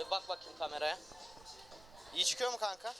Şöyle bak bakayım kameraya. İyi çıkıyor mu kanka?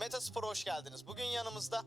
Metaspor'a hoş geldiniz. Bugün yanımızda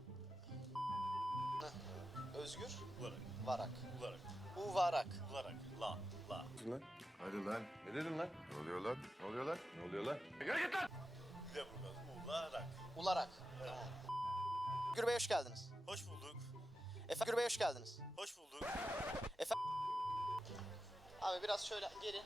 Özgür Olarak, Varak. olarak, Uvarak. olarak, la, la. lan? Hadi lan. Ne dedin lan? Ne oluyor lan? Ne oluyor lan? Ne oluyor lan? Yürü git lan! Lüleburgaz, olarak. Ularak. Tamam. Özgür Bey hoş geldiniz. Hoş bulduk, Efendim Özgür Bey hoş geldiniz. hoş bulduk. Abi biraz şöyle geri.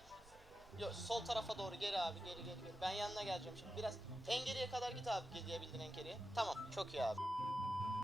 Yo, sol tarafa doğru geri abi geri geri geri. Ben yanına geleceğim şimdi. Biraz en geriye kadar git abi gidebildiğin en geriye. Tamam çok iyi abi.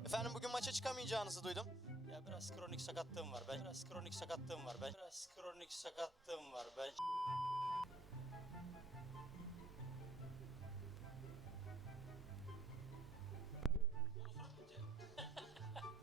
Efendim bugün maça çıkamayacağınızı duydum. Ya biraz kronik sakatlığım var. Ben biraz kronik sakatlığım var. Ben biraz kronik sakatlığım var. Ben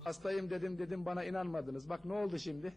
Hastayım dedim dedim bana inanmadınız. Bak ne oldu şimdi?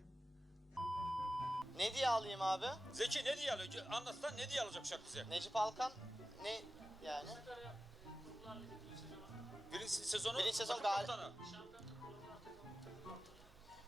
Ne diye alayım abi? Zeki ne diye alacak? Anlatsan ne diye alacak uşak bize? Necip Alkan ne yani? Birinci sezonu Birinci sezon takım gal- kaptanı.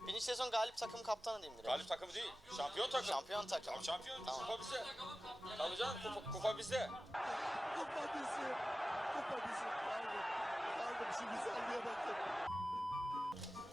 Birinci sezon galip takım kaptanı diyeyim direkt. Galip takımı değil. Şampiyon takım. Şampiyon takım. Tamam, şampiyon. Tamam. Kupa bizde. Tabii canım kupa, kupa bizde.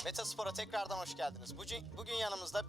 Metaspor'a tekrardan hoş geldiniz. Bugün, bugün yanımızda...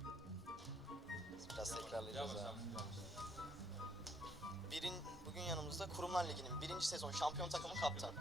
Biraz tekrarlayacağız ya. Birin, bugün yanımızda Kurumlar Ligi'nin birinci sezon şampiyon takımı kaptanı.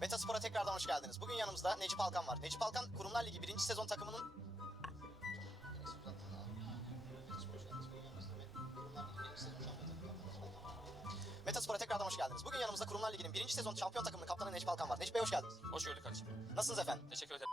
Metaspor'a tekrardan hoş geldiniz. Bugün yanımızda Necip Alkan var. Necip Alkan Kurumlar Ligi birinci sezon takımının... tekrardan hoş geldiniz. Bugün yanımızda Kurumlar Ligi'nin birinci sezon şampiyon takımının kaptanı Necip Alkan var. Necip Bey hoş geldiniz. Hoş gördük kardeşim. Nasılsınız efendim? Teşekkür ederim.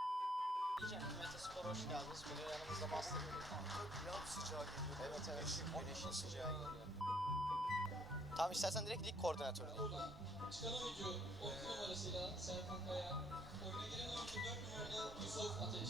Diyeceğim Metaspor'a hoş geldiniz. Bugün yanımızda Master Yağmur sıcağı geliyor. Evet evet. Güneşin sıcağı geliyor. Tamam istersen direkt lig koordinatörü diyeyim. Çıkan oyuncu 12 numarasıyla Serkan Kaya. Oyuna giren oyuncu 4 numarada Yusuf Ateş.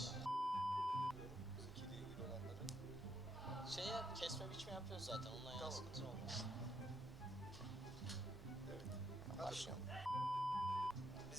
Şeye kesme biçme yapıyoruz zaten. Ondan yana sıkıntı olmaz.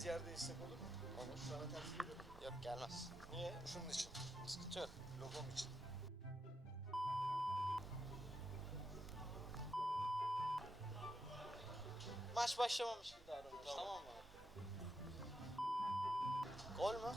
Biz yer değişsek olur mu? Olur. Sana ters gelir. Yok gelmez. Niye? Şunun için. Sıkıntı yok. Logom için. Maç başlamamış gibi davranıyoruz. Tamam, mı? Gol mü?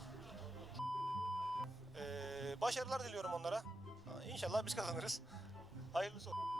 Ee, başarılar diliyorum onlara. İnşallah biz kazanırız. Hayırlısı olsun.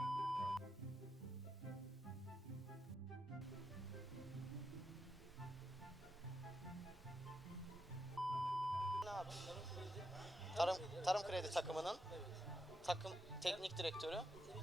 Tarım, kredi takımının takım teknik direktörü.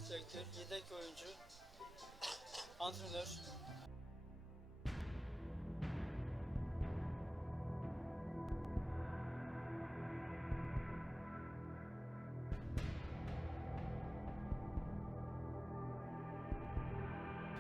Teknik direktör, yedek oyuncu, antrenör.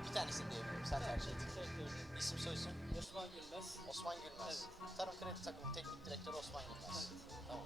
Bir tanesini diyebilirim. Sen tercih et. İsim soyisim. Osman Gülmez. Osman Gülmez. Tarım Kredi Takımı Teknik Direktörü Osman Gülmez. Tamam.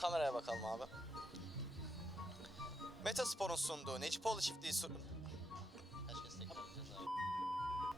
Kameraya bakalım abi. Metaspor'un sunduğu Necipoğlu çiftliği su...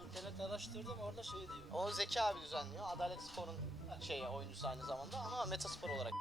İnternet araştırdım orada şey diyor. Onu Zeki abi düzenliyor. Adalet Spor'un şeyi oyuncusu aynı zamanda ama Metaspor olarak.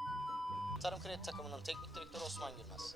Tarım Kredi Takımı'nın teknik direktörü Osman Gülmez.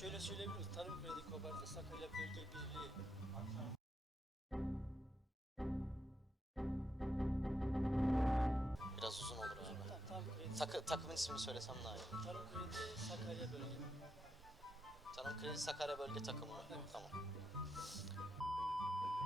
Şöyle söyleyebilir miyiz? Tarım Kredi Kooperatif Sakarya Bölge Birliği. Takı, takımın ismini söylesem daha iyi. Tarım Kredi Sakarya Bölge. Tarım Kredi Sakarya Bölge Takımı. Tamam.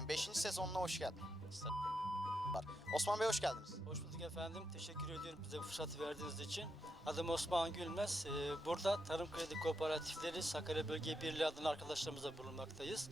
Beşinci sezonuna hoş geldin. Var. Osman Bey hoş geldiniz. Hoş bulduk efendim. Teşekkür ediyorum bize bu fırsatı verdiğiniz için. Adım Osman Gülmez. Ee, Burada Tarım Kredi Kooperatifleri Sakarya Bölge Birliği adına arkadaşlarımızla bulunmaktayız.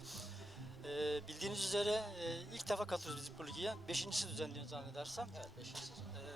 Ee, Bildiğiniz üzere e, ilk defa katılıyoruz biz bu ligeye. Beşincisi düzenliyor zannedersem. Evet beşinci sezon. Ee,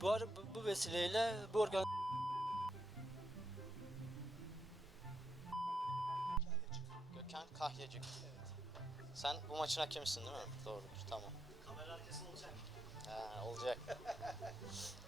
Bu, ara- bu- vesileyle bu organ Gökhan Kahyacık. Sen bu maçın hakemisin değil mi? Doğrudur tamam. Kamera arkasında olacak. Ha, olacak.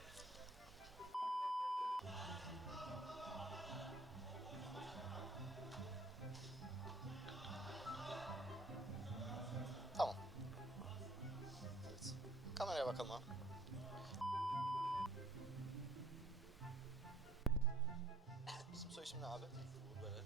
ne abi? Uğur Beler.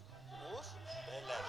Uğur? Beler.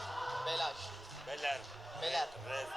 Belaş. Beler. Beler. Red.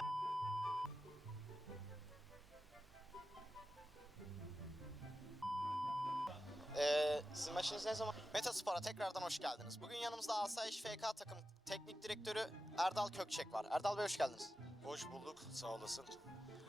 Ee, sizin maçınız ne zaman? Metaspor'a tekrardan hoş geldiniz. Bugün yanımızda Asayiş FK takım teknik direktörü Erdal Kökçek var. Erdal Bey hoş geldiniz. Hoş bulduk, sağ olasın.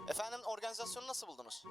Efendim organizasyonu nasıl buldunuz?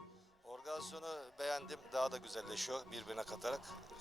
Organizasyonu beğendim, daha da güzelleşiyor birbirine katarak.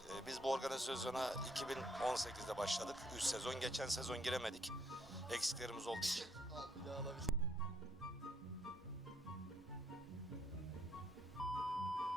Ee, biz bu organizasyona 2018'de başladık. 3 sezon, geçen sezon giremedik. Eksiklerimiz olduğu için.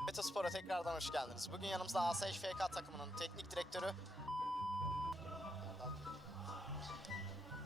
Metaspor'a tekrardan hoş geldiniz. Bugün yanımızda Asayiş takımının teknik direktörü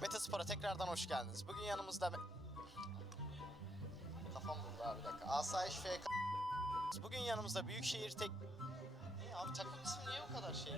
Metaspor'a tekrardan hoş geldiniz. Bugün yanımızda Kafam durdu abi bir dakika. Asayiş FK Bugün yanımızda Büyükşehir Tek... Niye abi takım ismi niye bu kadar şey?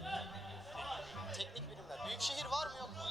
Teknik birimler. Büyükşehir var mı yok mu?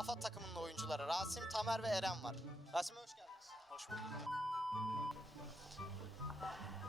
AFAD takımının oyuncuları Rasim, Tamer ve Eren var. Rasim'e hoş geldiniz. Hoş bulduk.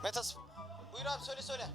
Metas... Buyur abi söyle söyle.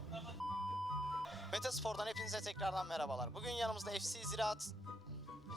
Metaspor'dan hepinize tekrardan merhabalar. Bugün yanımızda FC Ziraat...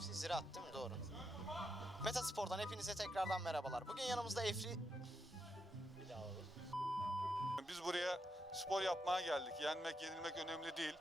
FC Ziraat değil mi? Doğru. Metaspor'dan hepinize tekrardan merhabalar. Bugün yanımızda Efri... Biz buraya spor yapmaya geldik. Yenmek, yenilmek önemli değil.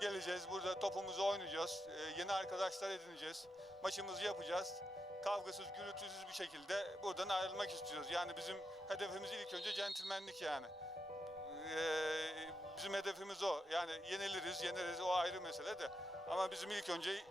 Geleceğiz, burada topumuzu oynayacağız. Ee, yeni arkadaşlar edineceğiz. Maçımızı yapacağız. Kavgasız, gürültüsüz bir şekilde buradan ayrılmak istiyoruz. Yani bizim hedefimiz ilk önce centilmenlik yani. Ee, bizim hedefimiz o. Yani yeniliriz, yeneriz o ayrı mesele de. Ama bizim ilk önce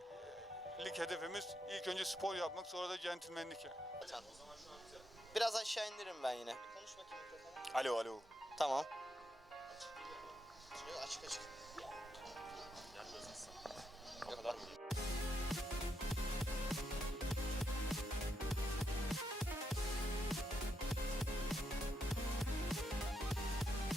lig hedefimiz ilk önce spor yapmak sonra da centilmenlik yani. Biraz aşağı indiririm ben yine. Konuş bakayım. Alo, alo. Tamam. Açık açık. Yaklaşık. O kadar mı?